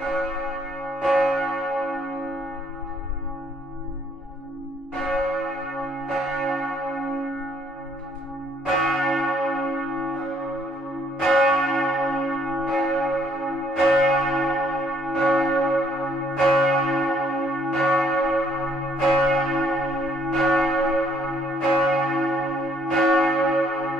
you